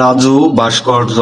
রাজু ভাস্কর্য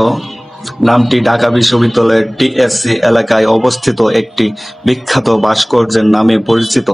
নামটি ঢাকা বিশ্ববিদ্যালয়ের টিএসসি এলাকায় অবস্থিত একটি বিখ্যাত ভাস্কর্যের নামে পরিচিত।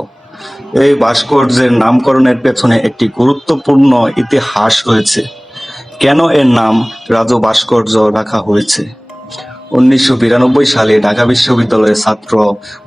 এই ভাস্কর্যের নামকরণের পেছনে একটি গুরুত্বপূর্ণ ইতিহাস রয়েছে। কেন এর নাম রাজু ভাস্কর্য রাখা হয়েছে? উনিশশো বিরানব্বই সালে ঢাকা বিশ্ববিদ্যালয়ের ছাত্র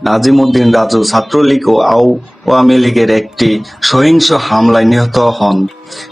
নাজিমুদ্দিন রাজু ছাত্রলীগ ও আওয়ামী লীগের একটি সহিংস হামলায় নিহত হন।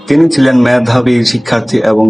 তিনি ছিলেন মেধাবী শিক্ষার্থী এবং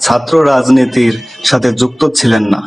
ছাত্র রাজনীতির সাথে যুক্ত ছিলেন না।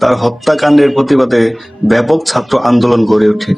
তার হত্যাকাণ্ডের প্রতিবাদে ব্যাপক ছাত্র আন্দোলন গড়ে ওঠে।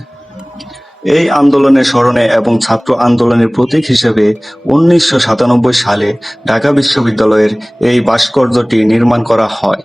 এই আন্দোলনের স্মরণে এবং ছাত্র আন্দোলনের প্রতীক হিসেবে উনিশশো সাতানব্বই সালে ঢাকা বিশ্ববিদ্যালয়ের এই ভাস্কর্যটি নির্মাণ করা হয়।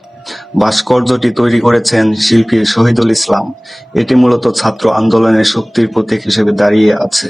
ভাস্কর্যটি তৈরি করেছেন শিল্পী শহীদুল ইসলাম। এটি মূলত ছাত্র আন্দোলনের শক্তির প্রতীক হিসেবে দাঁড়িয়ে আছে।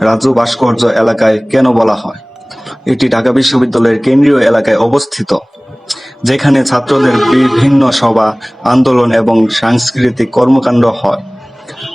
রাজু ভাস্কর্য এলাকায় কেন বলা হয়? এটি ঢাকা বিশ্ববিদ্যালয়ের কেন্দ্রীয় এলাকায় অবস্থিত, যেখানে ছাত্রদের বিভিন্ন সভা, আন্দোলন এবং সাংস্কৃতিক কর্মকাণ্ড হয়।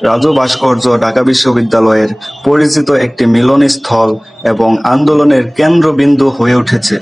রাজু ভাস্কর্য ঢাকা বিশ্ববিদ্যালয়ের পরিচিত একটি মিলনস্থল এবং আন্দোলনের কেন্দ্রবিন্দু হয়ে উঠেছে।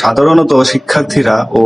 সাধারণত শিক্ষার্থীরা ও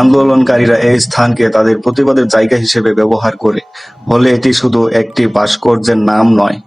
আন্দোলনকারীরা এই স্থানকে তাদের প্রতিবাদের জায়গা হিসেবে ব্যবহার করে। ফলে এটি শুধু একটি ভাস্কর্যের নাম নয়,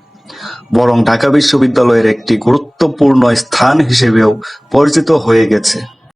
বরং ঢাকা বিশ্ববিদ্যালয়ের একটি গুরুত্বপূর্ণ স্থান হিসেবেও পরিচিত হয়ে গেছে।